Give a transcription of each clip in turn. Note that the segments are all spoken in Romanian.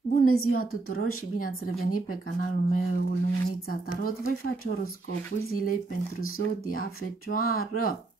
Bună ziua tuturor și bine ați revenit pe canalul meu Luminița Tarot. Voi face oroscopul zilei pentru Zodia Fecioară.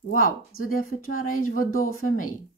Wow! Zodia Fecioară aici văd două femei.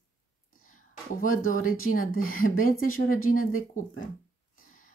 O văd o regină de bețe și o regină de cupe.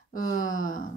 Uh,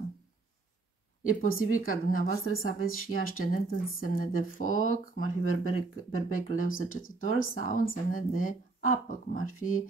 e posibil ca dumneavoastră să aveți și ascendent în semne de foc, cum ar fi berbec, berbec leu săgetător, sau în semne de apă, cum ar fi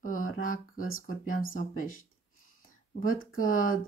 uh, rac, scorpian sau pești. Văd că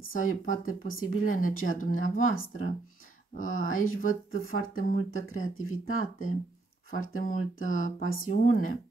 sau e poate posibil energia dumneavoastră. Uh, aici văd foarte multă creativitate, foarte multă pasiune.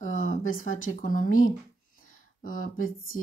Uh, veți face economii, uh, veți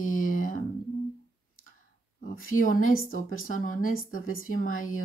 fi onestă, o persoană onestă, veți fi mai,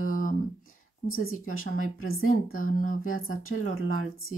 cum să zic eu așa, mai prezentă în viața celorlalți,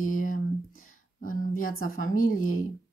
în viața familiei.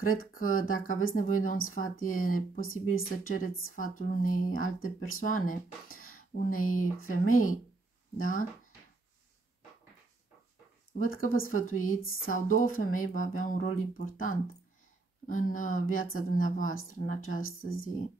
Cred că dacă aveți nevoie de un sfat, e posibil să cereți sfatul unei alte persoane, unei femei, da? Văd că vă sfătuiți sau două femei va avea un rol important în uh, viața dumneavoastră în această zi.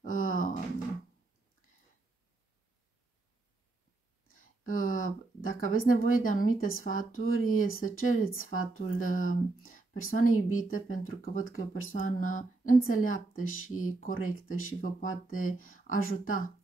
Uh, uh, dacă aveți nevoie de anumite sfaturi, să cereți sfatul persoane iubite pentru că văd că e o persoană înțeleaptă și corectă și vă poate ajuta.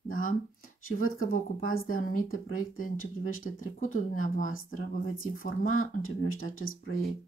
Da? Și văd că vă ocupați de anumite proiecte în ce privește trecutul dumneavoastră, vă veți informa în ce privește acest proiect.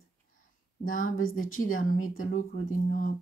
Da? Veți decide anumite lucruri din, uh,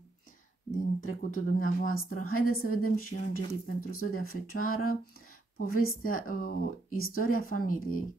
din trecutul dumneavoastră. Haideți să vedem și îngerii pentru Zodia Fecioară, povestea, uh, istoria familiei.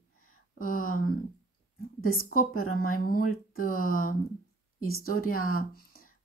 Uh, descoperă mai mult uh, istoria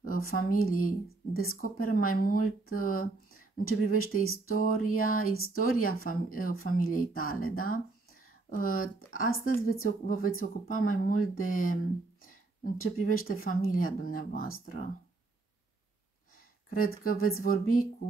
uh, familiei, descoperă mai mult uh, în ce privește istoria, istoria fam uh, familiei tale, da? Uh, astăzi veți, vă veți ocupa mai mult de în ce privește familia dumneavoastră. Cred că veți vorbi cu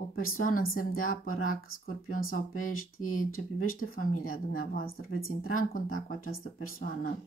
o persoană în semn de apă, rac, scorpion sau pești, ce privește familia dumneavoastră, veți intra în contact cu această persoană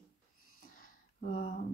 uh,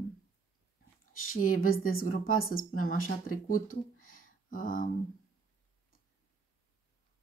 și veți dezgropa, să spunem așa, trecutul uh,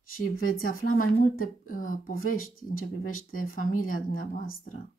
și veți afla mai multe uh, povești în ce privește familia dumneavoastră.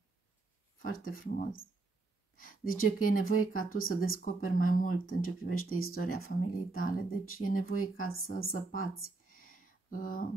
Foarte frumos. Zice că e nevoie ca tu să descoperi mai mult în ce privește istoria familiei tale. Deci e nevoie ca să săpați, uh,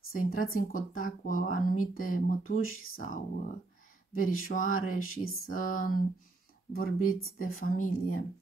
să intrați în contact cu anumite mătuși sau uh, verișoare și să vorbiți de familie.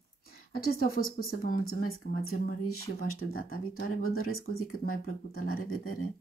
Acestea au fost spuse, vă mulțumesc că m-ați urmărit și eu vă aștept data viitoare. Vă doresc o zi cât mai plăcută. La revedere!